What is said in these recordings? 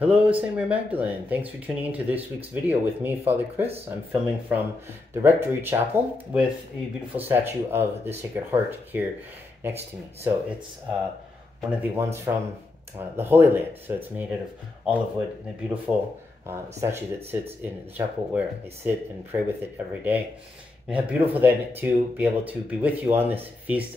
Hello, St. Mary Magdalene. Thanks for tuning into this week's video with me, Father Chris. I'm filming from the Rectory Chapel with a beautiful statue of the Sacred Heart here next to me. So it's uh, one of the ones from uh, the Holy Land. So it's made out of olive wood and a beautiful uh, statue that sits in the chapel where I sit and pray with it every day. And how beautiful then to be able to be with you on this Feast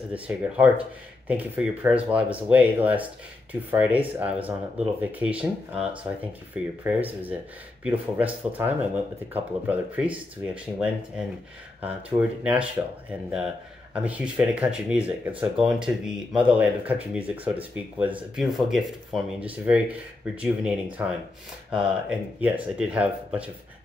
of the Sacred Heart. Thank you for your prayers while I was away the last two Fridays. I was on a little vacation, uh, so I thank you for your prayers. It was a beautiful, restful time. I went with a couple of brother priests. We actually went and uh, toured Nashville, and uh, I'm a huge fan of country music, and so going to the motherland of country music, so to speak, was a beautiful gift for me and just a very rejuvenating time. Uh, and yes, I did have a bunch of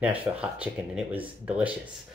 Nashville hot chicken, and it was delicious.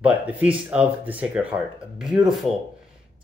But the Feast of the Sacred Heart, a beautiful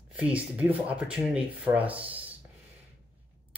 feast, a beautiful opportunity for us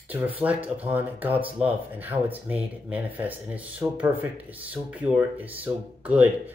to reflect upon God's love and how it's made manifest. And it's so perfect, it's so pure, it's so good.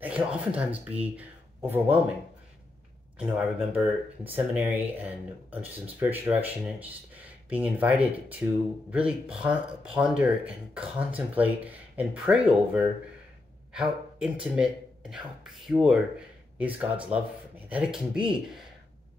It can oftentimes be overwhelming. You know, I remember in seminary and under some spiritual direction and just being invited to really ponder and contemplate and pray over how intimate and how pure is God's love for me. That it can be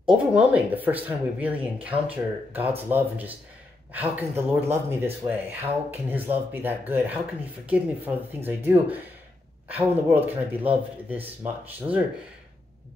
overwhelming the first time we really encounter God's love and just how can the Lord love me this way? How can his love be that good? How can he forgive me for the things I do? How in the world can I be loved this much? Those are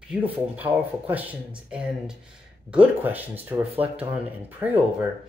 beautiful and powerful questions and good questions to reflect on and pray over.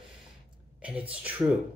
And it's true.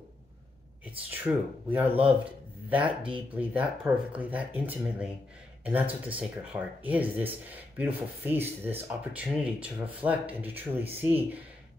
It's true. We are loved that deeply, that perfectly, that intimately. And that's what the Sacred Heart is this beautiful feast, this opportunity to reflect and to truly see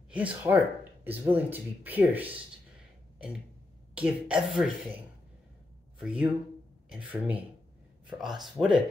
his heart is willing to be pierced and give everything for you and for me, for us. What a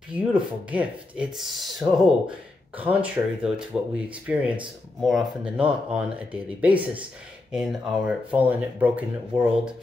beautiful gift. It's so contrary, though, to what we experience more often than not on a daily basis in our fallen, broken world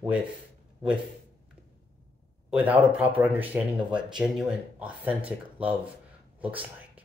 with, with without a proper understanding of what genuine, authentic love looks like.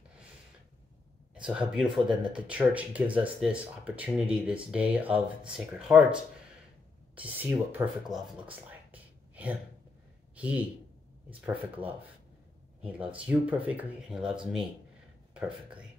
And so, how beautiful then that the church gives us this opportunity, this day of the Sacred Heart, to see what perfect love looks like. Him. He is perfect love. He loves you perfectly, and He loves me perfectly.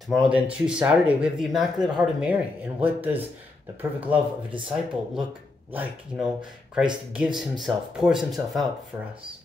Tomorrow, then, to Saturday, we have the Immaculate Heart of Mary. And what does the perfect love of a disciple look like, you know, Christ gives himself, pours himself out for us.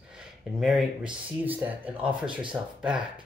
And Mary receives that and offers herself back.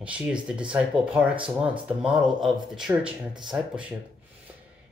And she is the disciple par excellence, the model of the church and the discipleship.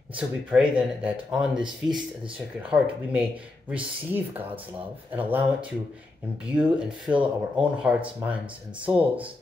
And so we pray then that on this feast of the Sacred Heart, we may receive God's love and allow it to imbue and fill our own hearts, minds, and souls.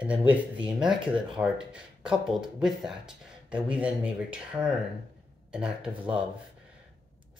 And then with the Immaculate Heart coupled with that, that we then may return an act of love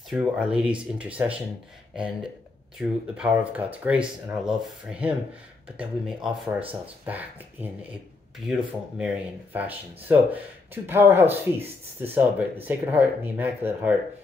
through Our Lady's intercession and through the power of God's grace and our love for Him, but that we may offer ourselves back in a beautiful Marian fashion. So, two powerhouse feasts to celebrate the Sacred Heart and the Immaculate Heart,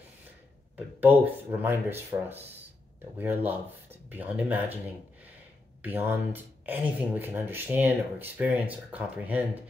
but both reminders for us that we are loved beyond imagining, beyond anything we can understand or experience or comprehend.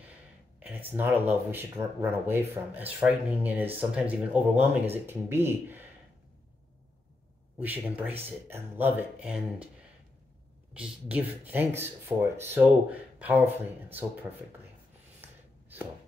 And it's not a love we should run away from, as frightening and as sometimes even overwhelming as it can be we should embrace it and love it and just give thanks for it so powerfully and so perfectly. So,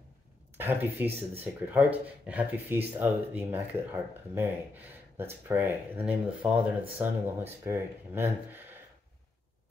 happy feast of the Sacred Heart and happy feast of the Immaculate Heart of Mary. Let's pray. In the name of the Father, and of the Son, and of the Holy Spirit. Amen.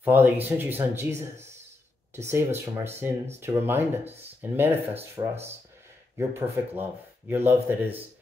Father, you sent your Son Jesus to save us from our sins, to remind us and manifest for us your perfect love, your love that is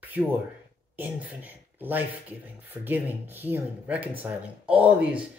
pure, infinite, life giving, forgiving, healing, reconciling, all these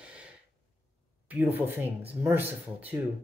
beautiful things, merciful too.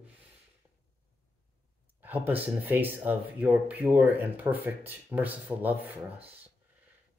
Help us in the face of your pure and perfect, merciful love for us.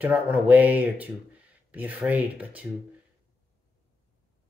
To not run away or to be afraid, but to,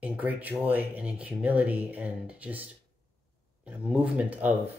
in great joy and in humility and just in a movement of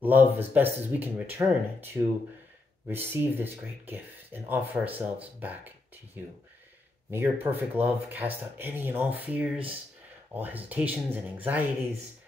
love as best as we can return, to receive this great gift and offer ourselves back to you. May your perfect love cast out any and all fears, all hesitations and anxieties,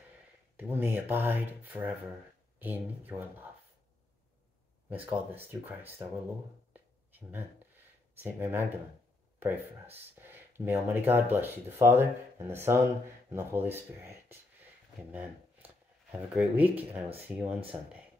that we may abide forever in your love. We ask all this through Christ our Lord. Amen. St. Mary Magdalene, pray for us. And may Almighty God bless you, the Father, and the Son, and the Holy Spirit. Amen. Have a great week, and I will see you on Sunday.